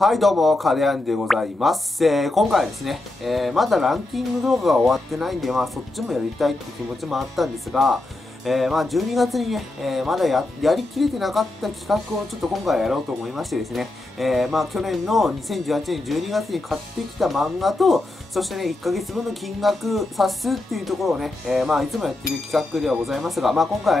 はい、どうも、カデアンでございます。えー今回はですね、えーまだランキング動画が終わってないんで、まあ、そっちもやりたいって気持ちもあったんですが、えーまあ、12月にね、えーまだややりきれてなかった企画をちょっと今回やろうと思いましてですね、えーまあ、去年の2018年12月に買ってきた漫画と、そしてね、1ヶ月分の金額、冊数っていうところをね、えーまあ、いつもやってる企画ではございますが、まあ、今回は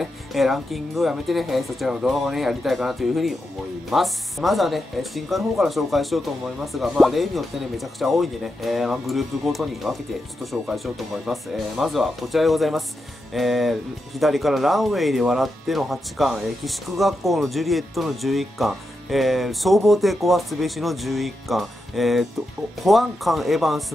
ね、えーランキングをやめてね、えーそちらの動画をね、やりたいかなというふうに思います。まずはね、えー新刊の方から紹介しようと思いますが、まあ、例によってね、めちゃくちゃ多いんでね、えーまあ、グループごとに分けてちょっと紹介しようと思います。えーまずはこちらでございます。えー左からランウェイで笑っての8巻、えー、寄宿学校のジュリエットの11巻、えー、総合抵壊すべしの11巻、えー、と保安官エヴァンス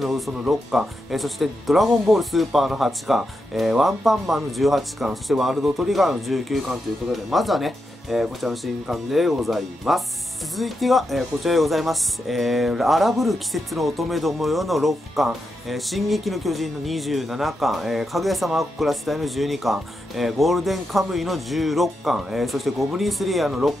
の嘘の6巻、えーそしてドラゴンボールスーパーの8巻、えーワンパンマンの18巻、そしてワールドトリガーの19巻ということで、まずはね、えーこちらの新刊でございます。続いては、えーこちらでございます。えー荒ぶる季節の乙女どもよの6巻、えー進撃の巨人の27巻、えーかぐや様クラス隊の12巻、えーゴールデンカムイの16巻、えーそしてゴブリンスリアの6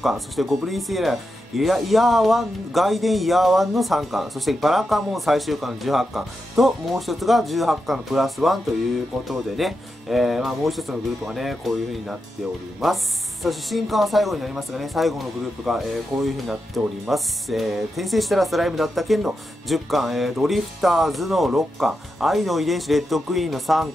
巻、そしてゴブリンスリアイヤイヤーワン、外伝イヤーワンの3巻、そしてバラカモン最終巻の18巻。と、もう一つが18巻のプラス1ということでね、えーまあ、もう一つのグループがね、こういう風になっております。そして新刊は最後になりますがね、最後のグループが、えーこういう風になっております。えー転生したらスライムだった件の10巻、えードリフターズの6巻、愛の遺伝子レッドクイーンの3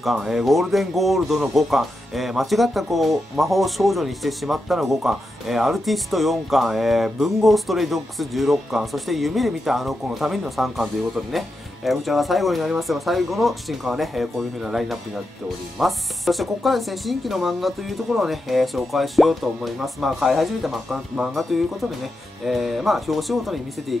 巻、えーゴールデンゴールドの5巻、えー間違ったこう魔法少女にしてしまったの5巻、えーアルティスト4巻、えー文豪ストレイドッグス16巻、そして夢で見たあの子のためにの3巻ということでね、えーこちらが最後になりますが、最後の新刊はね、えーこういう風なラインナップになっております。そしてここからですね、新規の漫画というところをね、えー紹介しようと思います。まあ、買い始めた漫画ということでね、えまあ、表紙ごとに見せてい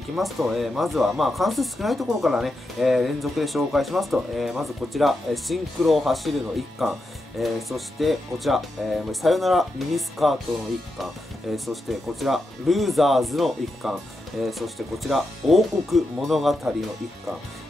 きますと、えまずは、まあ、関数少ないところからね、え連続で紹介しますと、えまずこちら、シンクロを走るの1巻、えそしてこちら、えーさよならミニスカートの1巻、えそしてこちら、ルーザーズの1巻、えそしてこちら、王国物語の1巻、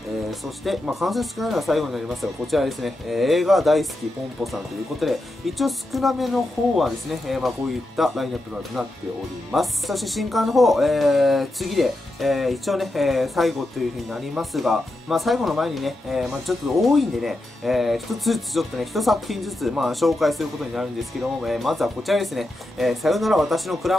えーそして、まあ、関節少ないのは最後になりますが、こちらですね、えー映画大好きポンポさんということで、一応少なめの方はですね、えーまあ、こういったラインナップになっております。そして新刊の方、えー次で、えー一応ね、えー最後というふうになりますが、まあ、最後の前にね、えーまあ、ちょっと多いんでね、えー一つずつちょっとね、一作品ずつ、まあ、紹介することになるんですけども、えーまずはこちらですね、えーさよなら私のクラ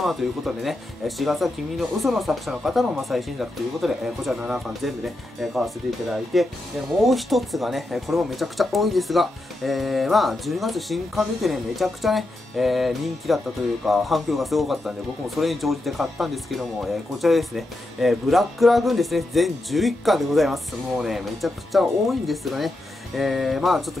マーということでね、えー4月は君の嘘の作者の方の、まあ、最新作ということで、えーこちら7巻全部ね、えー買わせていただいて、でもう一つがね、えこれもめちゃくちゃ多いですが、えーまあ、12月新刊出てね、めちゃくちゃね、えー人気だったというか、反響がすごかったんで、僕もそれに乗じて買ったんですけども、えーこちらですね、えーブラックラグーンですね、全11巻でございます。もうね、めちゃくちゃ多いんですがね、えーまあちょっと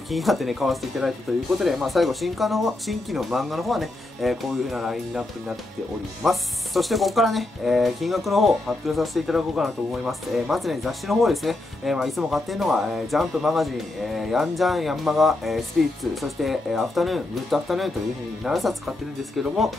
気になってね、買わせていただいたということで、まあ最後、新刊の、新規の漫画の方はね、えーこういう風なラインナップになっております。そしてここからね、えー金額の方発表させていただこうかなと思います。えーまずね、雑誌の方ですね、えーまあいつも買ってるのは、えージャンプマガジン、えーヤンジャン、ヤンマガ、えースピリッツ、そして、えーアフタヌーン、グッドアフタヌーンという風に7冊買ってるんですけども、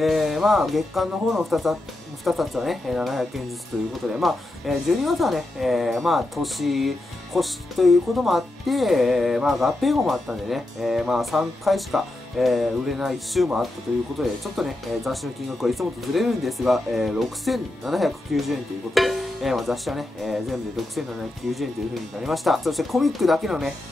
えーまあ月間の方の2つは2つはね、700円ずつということで、まあ、12月はね、えーまあ年越しということもあって、えーまあ合併後もあったんでね、えーまあ3回しか、えー売れない週もあったということで、ちょっとね、えー雑誌の金額はいつもとずれるんですが、えー6790円ということで、えーまあ、雑誌はね、えー全部で6790円という風になりました。そしてコミックだけのね、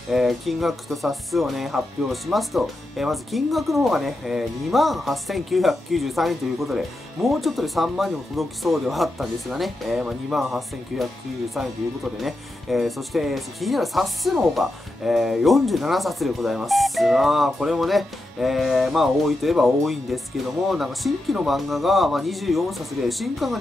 えー金額と冊数をね、発表しますと、えーまず金額の方がね、えー28,993円ということで、もうちょっとで3万にも届きそうではあったんですがね、えーまあ、28,993円ということでね、えーそして気になる冊数の方が、えー47冊でございます。まあ、これもね、えーまあ多いといえば多いんですけども、なんか新規の漫画が、まあ、24冊で、新刊が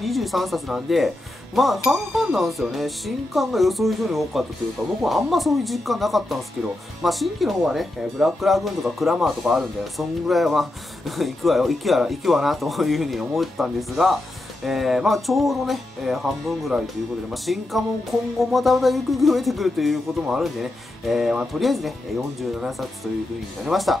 23冊なんで、まあ半々なんですよね。新刊が予想以上に多かったというか、僕はあんまそういう実感なかったんですけど、まあ新規の方はね、えーブラックラグーンとかクラマーとかあるんで、そんぐらいは、行くわよ、行くわな、行くわなというふうに思ったんですが、えーまあちょうどね、えー半分ぐらいということで、まあ、進化も今後またまたゆくゆく増えてくるということもあるんでね、えーまあ、とりあえずね、47冊という風になりました。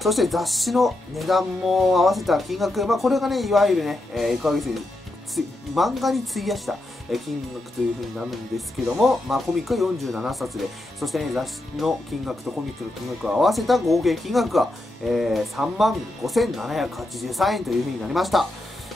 そして雑誌の値段も合わせた金額、まあこれがね、いわゆるね、えー、1ヶ月につ漫画に費やした金額という風になるんですけども、まあコミックは47冊で、そしてね、雑誌の金額とコミックの金額を合わせた合計金額が、えー、3万5783円という風になりました。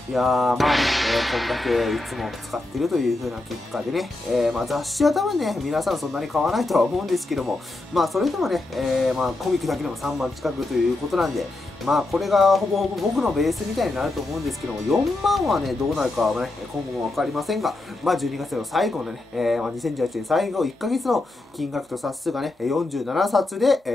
いやー、まあね、えー、こんだけいつも使ってるという風な結果でね、えー、まあ雑誌は多分ね、皆さんそんなに買わないとは思うんですけども、まあそれでもね、えー、まあコミックだけでも3万近くということなんで、まあこれがほぼほぼ僕のベースみたいになると思うんですけども、4万はね、どうなるかはね、今後もわかりませんが、まあ12月の最後のね、えー、まあ2018年最後1ヶ月の金額と冊数がね、47冊で、え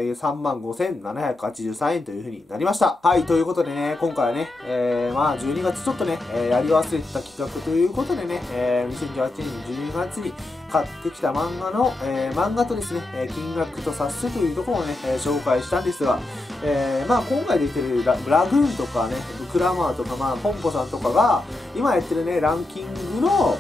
ー、3万5783円という風になりました。はい、ということでね、今回はね、えー、まあ12月ちょっとね、えー、やり忘れてた企画ということでね、えー、2018年12月に買ってきた漫画の、えー、漫画とですね、金額と冊数というところをね、えー、紹介したんですが、えー、まあ今回出てるララグーンとかね、クラマーとか、まあ、ポンポさんとかが、今やってるね、ランキングの、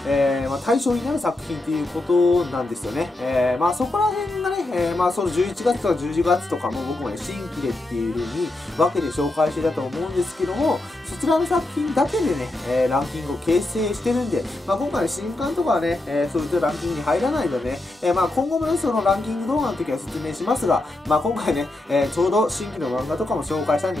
えー、まあ、対象になる作品っていうことなんですよね。えー、まあそこら辺がね、えー、まあその11月とか12月とかも僕もね、新規でっていう風に分けて紹介してたと思うんですけども、そちらの作品だけでね、えー、ランキングを形成してるんで、まあ今回新刊とかはね、えー、そういったランキングに入らないのでね、え、まあ今後もね、そのランキング動画の時は説明しますが、まあ今回ね、えー、ちょうど新規の漫画とかも紹介したんで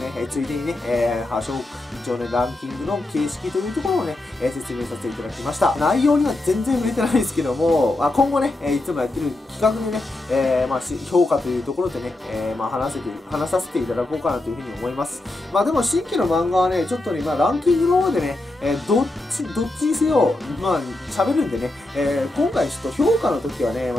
ね、えー、ついでにね、えー、一応ね、ランキングの形式というところをね、えー、説明させていただきました。内容には全然触れてないですけども、あ今後ね、え、いつもやってる企画でね、えー、まあ評価というところでね、えー、まあ話せて、話させていただこうかなというふうに思います。まあでも新規の漫画はね、ちょっとね、まあランキングの方でね、えー、どっち、どっちにせよ、まあ喋るんでね、えー、今回ちょっと評価の時はね、ま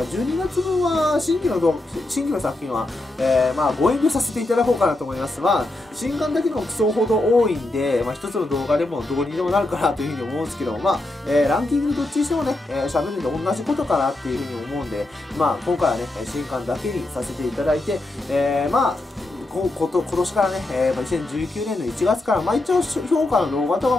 あ、12月分は新規の動新規の作品は、えー、まあご遠慮させていただこうかなと思います。まあ、新刊だけでもクソほど多いんで、まあ一つの動画でもどうにでもなるかなというふうに思うんですけど、まあ、えー、ランキングどっちにしてもね、えー、喋るんで同じことかなっていうふうに思うんで、まあ今回はね、新刊だけにさせていただいて、えー、まあ、こと今年からね、えー、2019年の1月から、まあ、一応評価の動画とか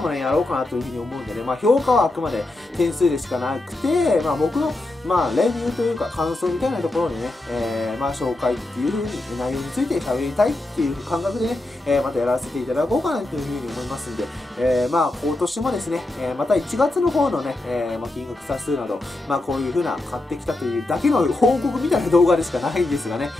もね、やろうかなというふうに思うんでね、まあ、評価はあくまで点数でしかなくて、まあ、僕の、まあ、レビューというか感想みたいなところでね、えー、まあ、紹介っていうふうに、内容について喋りたいっていう感覚でね、えー、またやらせていただこうかなというふうに思いますんで、えー、まあ、今年もですね、えー、また1月の方のね、えー、まあ、金額差数など、まあ、こういうふうな買ってきたというだけの報告みたいな動画でしかないんですがね、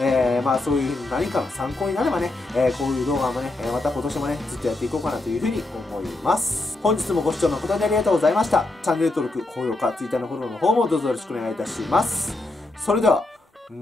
えー、まあ、そういうふうに何かの参考になればね、えー、こういう動画もね、えまた今年もね、ずっとやっていこうかなというふうに思います。本日もご視聴誠にありがとうございました。チャンネル登録、高評価、Twitter のフォローの方もどうぞよろしくお願いいたします。それでは、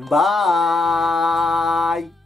バーイ